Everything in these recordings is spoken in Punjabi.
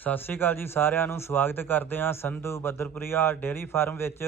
ਸਤਿ ਸ੍ਰੀ ਅਕਾਲ ਜੀ ਸਾਰਿਆਂ ਨੂੰ, ਸਵਾਗਤ ਕਰਦੇ ਹਾਂ ਸੰਧੂ ਬੱਦਰਪੁਰੀਆ ਡੇਅਰੀ ਫਾਰਮ ਵਿੱਚ।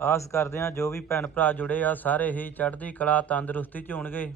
ਆਸ ਕਰਦੇ ਹਾਂ ਜੋ ਵੀ ਭੈਣ ਭਰਾ ਜੁੜੇ ਆ, ਸਾਰੇ ਹੀ ਚੜ੍ਹਦੀ ਕਲਾ, ਤੰਦਰੁਸਤੀ ਚ ਹੋਣਗੇ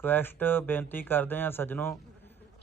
ਕੁਐਸਟ ਬੇਨਤੀ ਕਰਦੇ ਹਾਂ ਸੱਜਣੋ,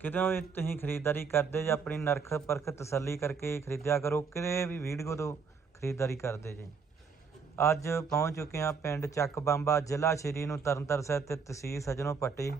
ਕਿਤੇ ਵੀ ਤੁਸੀਂ ਖਰੀਦਦਾਰੀ ਕਰਦੇ ਜੇ ਆਪਣੀ ਨਰਖ ਪਰਖ ਤਸੱਲੀ ਕਰਕੇ ਖਰੀਦਿਆ ਕਰੋ, ਕਿਤੇ ਵੀ ਵੀਡੀਓ ਤੋਂ ਖਰੀਦਦਾਰੀ ਕਰਦੇ ਜੇ। ਅੱਜ ਪਹੁੰਚ ਚੁੱਕੇ ਹਾਂ ਪਿੰਡ ਚੱਕ ਬੰਬਾ ਜ਼ਿਲ੍ਹਾ ਸ਼੍ਰੀ ਨੂੰ ਤਰਨਤਾਰਨ ਸਾਹਿਬ ਤੇ ਤਹਿਸੀਲ ਸੱਜਣੋ ਪੱਟੀ।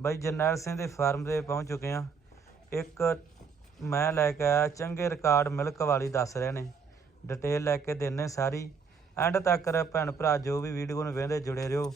ਬਾਈ ਜਰਨੈਲ ਸਿੰਘ ਦੇ ਫਾਰਮ ਤੇ ਪਹੁੰਚ ਚੁੱਕੇ ਹਾਂ। ਇੱਕ ਮੈਂ ਲੈ ਕੇ ਆਇਆ ਚੰਗੇ ਰਿਕਾਰਡ ਮਿਲਕ ਵਾਲੀ ਦੱਸ ਰਹੇ ਨੇ। ਡਿਟੇਲ ਲੈ ਕੇ ਦਿੰਨੇ ਸਾਰੀ। ਐਂਡ ਤੱਕ ਭੈਣ ਭਰਾ ਜੋ ਵੀ ਵੀਡੀਓ ਨੂੰ ਵੇਖਦੇ ਜੁੜੇ ਰਹੋ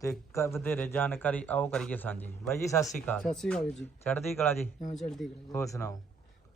ਤੇ ਵਧੇਰੇ ਜਾਣਕਾਰੀ ਆਓ ਕਰੀਏ ਸਾਂਝੀ। ਬਾਈ ਜੀ ਸਤਿ ਸ਼੍ਰੀ ਅਕਾਲ। ਸਤਿ ਸ੍ਰੀ ਅਕਾਲ ਜੀ। ਚੜ੍ਹਦੀ ਕਲਾ ਜੀ? ਹਾਂ ਚੜ੍ਹਦੀ ਕਲਾ ਹੋਰ ਸੁਣਾਓ?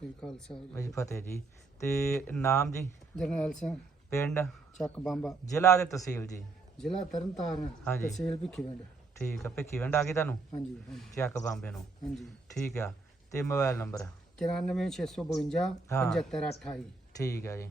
ਜੀ ਖਾਲਸਾ ਬਾਈ ਫਤਿਹ ਜੀ। ਤੇ ਨਾਮ ਜੀ? ਜਰਨੈਲ ਸਿੰਘ। ਪਿੰਡ? ਚੱਕ ਬੰਬਾ। ਜ਼ਿਲ੍ਹਾ ਤੇ ਤਹਿਸੀਲ ਜੀ? ਜ਼ਿਲ੍ਹਾ ਤਰਨਤਾਰਨ। ਤਹਿਸੀਲ ਭਿੱਖੀਵਿੰਡ। ਠੀਕ ਆ ਭਿੱਖੀ ਵੰਡ ਆ ਗਈ ਤੁਹਾਨੂੰ? ਹਾਂਜੀ। ਚੱਕ ਬੰਬੇ ਨੂੰ। ਹਾਂਜੀ। ਠੀਕ ਆ। ਤੇ ਮੋਬਾਈਲ ਨੰਬਰ? 94652 ਹਾਂ। 7528 ਠੀਕ ਆ ਜੀ।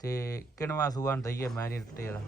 ਤੇ ਕਿਨਵਾ ਸੂਆ ਦਈਏ ਮੈਂ ਦੀ ਡਿਟੇਲ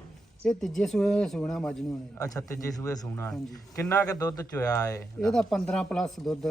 ਇਹ ਤੀਜੇ ਸੂਏ ਸੂਣਾ ਮੱਝ ਨੂੰ। ਹੋਣੇ ਅੱਛਾ ਤੀਜੇ ਸੂਏ ਸੂਣਾ। ਹਾਂਜੀ। ਕਿੰਨਾ ਕੁ ਦੁੱਧ ਚੋਇਆ ਏ ਇਹਦਾ 15 ਪਲੱਸ ਦੁੱਧ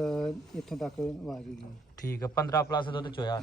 ਇੱਥੋਂ ਤੱਕ ਆ ਗਈ ਠੀਕ ਆ 15 ਪਲੱਸ ਦੁੱਧ ਚੋਇਆ।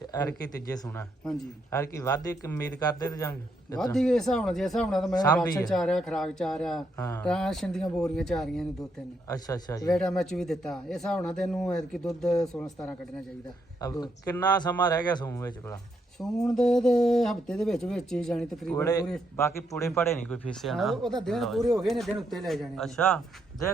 ਤੇ ਐਰ ਕੀ ਤੀਜੇ ਸੂਣਾ। ਹਾਂਜੀ। ਐਰ ਕੀ ਵਾਧੇ ਕਿ ਉਮੀਦ ਕਰਦੇ ਤੇ ਜਾਂ ਵਾਧੀ ਇਸ ਹਿਸਾਬ ਨਾਲ ਜੇ ਹਿਸਾਬ ਨਾਲ ਤਾਂ ਮੈਂ ਸਾਂਭੀ ਰਾਸ਼ਨ। ਚਾਰਿਆ ਖਰਾਕ ਚਾਰਿਆ ਹਾਂ। ਰਾਸ਼ਨ ਦੀਆਂ ਬੋਰੀਆਂ ਚਾਰੀਆਂ ਨੇ ਦੋ ਤਿੰਨ। ਅੱਛਾ ਅੱਛਾ ਜੀ ਵੇਟਾ ਮੈਚ ਵੀ ਦਿੱਤਾ। ਇਸ ਹਿਸਾਬ ਨਾਲ ਤੈਨੂੰ ਐਤਕੀ ਦੁੱਧ 16 17 ਕੱਢਣਾ ਚਾਹੀਦਾ। ਅਬ ਕਿੰਨਾ ਸਮਾਂ ਰਹਿ ਗਿਆ ਸੂਣ ਵਿੱਚ ਭਲਾ? ਸੂਣ ਦੇ ਦੇ ਹਫ਼ਤੇ ਦੇ ਵਿੱਚ ਵਿੱਚ ਹੀ ਜਾਣੀ ਤਕਰੀਬਨ ਪੂਰੇ ਬਾਕੀ ਪੂੜੇ ਪੜੇ ਨਹੀਂ ਕੋਈ ਫੀਸਿਆ ਹਾਂ, ਨਾ ਉਹਦਾ ਦਿਨ ਪੂਰੇ ਹੋ ਗਏ ਨੇ ਦਿਨ ਉੱਤੇ ਲੈ ਜਾਣੇ ਨੇ। ਅੱਛਾ ਦੇ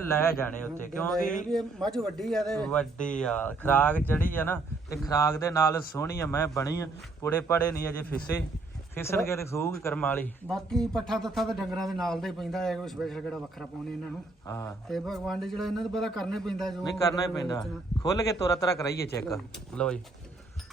ਲੈ ਜਾਣੇ ਉੱਤੇ ਦਿਨ ਲੈ ਕਿਉਂਕਿ ਵੀ ਇਹ ਮੱਝ ਵੱਡੀ ਆ ਤੇ ਵੱਡੀ ਆ ਖਰਾਕ ਚੜੀ ਆ ਨਾ ਤੇ ਖਰਾਕ ਦੇ ਨਾਲ ਸੋਹਣੀ ਆ ਮੈਂ ਬਣੀ ਆ। ਪੂੜੇ ਪੜੇ ਨਹੀਂ ਅਜੇ ਫਿਸੇ। ਫਿਸਣਗੇ ਤੇ ਸੂਗ ਕਰਮ ਵਾਲੀ। ਬਾਕੀ ਪੱਠਾ ਤੱਥਾ ਤਾਂ ਡੰਗਰਾਂ ਦੇ ਨਾਲ ਦਾ ਹੀ ਪੈਂਦਾ ਹੈ ਕੋਈ ਸਪੈਸ਼ਲ ਕਿਹੜਾ ਵੱਖਰਾ ਪਾਉਣੇ ਇਹਨਾਂ ਨੂੰ। ਹਾਂ। ਤੇ ਭਗਵਾਨ ਦੇ ਜਿਹੜਾ ਇਹਨਾਂ ਦਾ ਪਤਾ ਕਰਨਾ ਪੈਂਦਾ ਜੋ ਨਹੀਂ ਕਰਨਾ ਹੀ ਪੈਂਦਾ। ਖੁੱਲ ਕੇ ਤੋਰਾ ਤਰਾ ਕਰਾਈਏ ਚੈੱਕ। ਲਓ ਜੀ।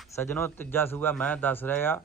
ਸੱਜਣੋ ਤੀਜਾ ਸੂਆ ਮੈਂ ਦੱਸ ਰਿਹਾ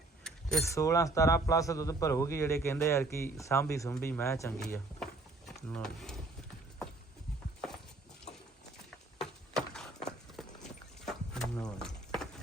ਤੇ 16 17 ਪਲੱਸ ਦੁੱਧ ਭਰੋਗੀ ਜਿਹੜੇ ਕਹਿੰਦੇ ਯਾਰ ਕਿ ਸਾਂਭੀ ਸੁੰਭੀ ਮੈਂ ਚੰਗੀ ਆ। ਲਓ ਲਓ ਜੀ।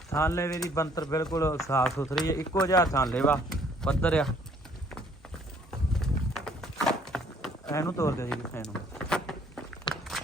ਥਾਲੇ ਵੀ ਦੀ ਬੰਤਰ ਬਿਲਕੁਲ ਸਾਫ਼ ਸੁਥਰੀ ਹੈ, ਇੱਕੋ ਜਿਹਾ ਥਾਲੇ ਵਾ, ਪੱਧਰ ਆ। ਇਹਨੂੰ ਤੋੜ ਦਿਓ ਜੀ, ਇਹਨੂੰ।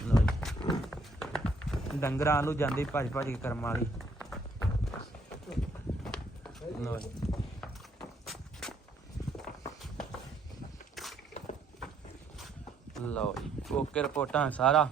ਲਓ ਜੀ। ਡੰਗਰਾਂ ਨੂੰ ਜਾਂਦੀ ਭੱਜ ਭੱਜ ਕੇ ਕਰਮ ਵਾਲੀ। ਲਓ ਜੀ। ਲਓ ਜੀ, ਓਕੇ ਰਿਪੋਰਟਾਂ ਸਾਰਾ।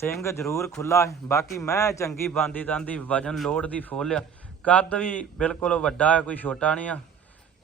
ਸਿੰਘ ਜ਼ਰੂਰ ਖੁੱਲਾ ਹੈ। ਬਾਕੀ ਮੈਂ ਚੰਗੀ ਬਾਂਦੀ ਤਾਂਦੀ ਵਜਨ ਲੋਡ ਦੀ ਫੁੱਲ ਆ। ਕੱਦ ਵੀ ਬਿਲਕੁਲ ਵੱਡਾ ਹੈ ਕੋਈ ਛੋਟਾ ਨਹੀਂ ਆ।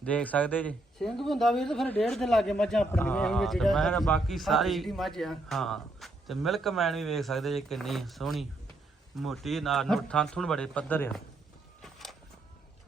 ਦੇਖ ਸਕਦੇ ਜੀ। ਸਿੰਘ ਵੀ ਹੁੰਦਾ ਵੀਰ ਤੇ ਫਿਰ ਡੇਢ ਦੇ ਲਾਗੇ ਮੱਝਾਂ ਆਪਣੀਆਂ ਇਹ ਤੇ ਜਿਹੜਾ ਮੈਂ ਕਿਹਾ ਬਾਕੀ ਸਾਰੀ ਹਾਂ ਤੇ ਮਿਲਕ ਮੈਨ ਵੀ ਵੇਖ ਸਕਦੇ ਜੀ ਕਿੰਨੀ ਸੋਹਣੀ। ਮੋਟੀ ਨਾੜ ਨੂੰ ਥਾਂ ਥੁਣ ਬੜੇ ਪੱਧਰ ਆ।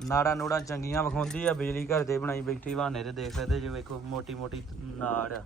ਨਾੜਾਂ ਨੂੜਾਂ ਚੰਗੀਆਂ ਵਿਖਾਉਂਦੀ ਆ ਬਿਜਲੀ ਘਰ ਦੇ ਬਣਾਈ ਬੈਠੀ ਬਹਾਨੇ ਤੇ ਦੇਖ ਸਕਦੇ ਜੀ ਵੇਖੋ ਮੋਟੀ ਮੋਟੀ ਨਾੜ ਆ।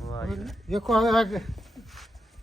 ਵਾਹ ਵੇਖੋ ਆ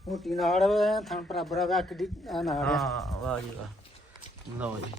ਮੋਟੀ ਨਾੜ ਵਾ ਥਣ ਬਰਾਬਰ ਆ ਕਿੱਡੀ ਆ ਨਾੜ ਆ। ਹਾਂ ਵਾਹ ਜੀ ਵਾਹ। ਲਓ ਜੀ।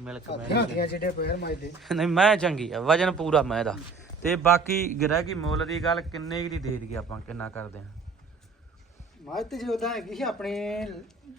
ਮਿਲਕ ਮੈਨ ਹਾਥੀਆਂ ਜਿਹੜੇ ਪੈਰ ਮੱਝ ਦੇ। ਨਹੀਂ ਮੈਂ ਚੰਗੀ ਆ ਵਜਨ ਪੂਰਾ ਮੈਂ ਦਾ। ਤੇ ਬਾਕੀ ਗਿਰਾ ਕੀ ਮੁੱਲ ਦੀ ਗੱਲ ਕਿੰਨੇ ਕੁ ਦੀ ਦੇ ਦਈਏ ਆਪਾਂ ਕਿੰਨਾ ਕਰਦੇ ਆ? ਮੱਝ ਤੇ ਜੇ ਉਦਾਂ ਹੈਗੀ ਸੀ ਆਪਣੇ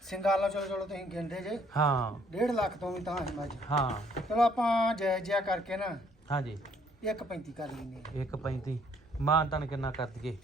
ਸਿੰਗਾਲਾ ਚਲੋ ਚਲੋ ਤੁਸੀਂ ਗਿਣਦੇ ਜੇ। ਹਾਂ। 1.5 ਲੱਖ ਤੋਂ ਵੀ ਤਾਂ ਹੈ ਮੱਝ ਹਾਂ। ਚਲੋ ਆਪਾਂ ਜੈ ਜਿਆ ਕਰਕੇ ਨਾ ਹਾਂਜੀ। 1.35 ਕਰ ਲੈਂਦੇ ਹਾਂ। 1.35 ਮਾਂ ਤਨ ਕਿੰਨਾ ਕਰ ਦਈਏ?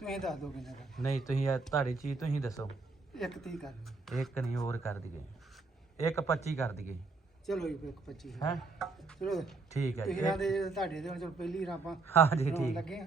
ਤੁਸੀਂ ਦੱਸ ਦਿਓ ਕਿੰਨਾ ਕਰ ਨਹੀਂ ਤੁਸੀਂ ਇਹ ਤੁਹਾਡੀ ਚੀਜ਼ ਤੁਸੀਂ ਦੱਸੋ। 1.30 ਕਰ ਲਈਏ। ਇੱਕ ਨਹੀਂ ਹੋਰ ਕਰ ਦਈਏ। 1.25 ਕਰ ਦਈਏ। ਚਲੋ ਜੀ 1.25 ਹੈ? ਚਲੋ ਠੀਕ ਹੈ ਜੀ। ਤੁਸੀਂ ਆਂਦੇ ਤੁਹਾਡੇ ਤੇ ਹੁਣ ਚਲੋ ਪਹਿਲੀ ਰਾਂ ਆਪਾਂ ਹਾਂਜੀ ਲਾਉਣ ਠੀਕ। ਲੱਗੇ ਆ।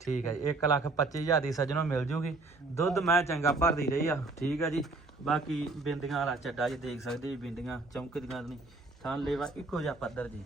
ਠੀਕ ਹੈ ਜੀ 1 ਲੱਖ 25 ਹਜ਼ਾਰ ਦੀ ਸੱਜਣੋਂ ਮਿਲ ਜੂਗੀ। ਦੁੱਧ ਮੈਂ ਚੰਗਾ ਭਰਦੀ ਰਹੀ ਆ। ਠੀਕ ਆ ਜੀ। ਬਾਕੀ ਬਿੰਦੀਆਂ ਵਾਲਾ ਚੱਡਾ ਜੀ ਦੇਖ ਸਕਦੇ ਜੀ ਬਿੰਦੀਆਂ ਚਮਕਦੀਆਂ ਨਹੀਂ। ਥਾਂ ਲੈਵਾ ਇੱਕੋ ਜਿਹਾ ਪੱਧਰ ਜੀ।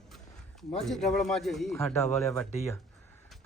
ਮੱਝ ਡਬਲ ਮੱਝ ਹੀ ਸਾਡਾ ਵਾਲਿਆ ਵੱਡੀ ਆ।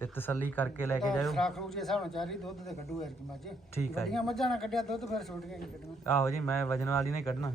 ਤੇ ਤਸੱਲੀ ਕਰਕੇ ਲੈ ਕੇ ਜਾਇਓ। ਖਰਾਕ ਰੂਕ ਜੇ ਹਿਸਾਬ ਨਾਲ ਚਾਰੀ ਦੁੱਧ ਤੇ ਕੱਢੂ ਐਰ ਕੀ ਮੱਝ ਠੀਕ ਆ ਜੀ। ਵੱਡੀਆਂ ਮੱਝਾਂ ਨਾਲ ਕੱਢਿਆ ਦੁੱਧ ਫਿਰ ਛੋਟੀਆਂ ਨਹੀਂ ਕੱਢਣਾ। ਆਹੋ ਜੀ ਮੈਂ ਵਜਨ ਵਾਲੀ ਨੇ ਕੱਢਣਾ।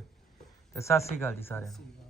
ਤੇ ਸਤਿ ਸ੍ਰੀ ਅਕਾਲ ਜੀ ਸਾਰਿਆਂ ਨੂੰ।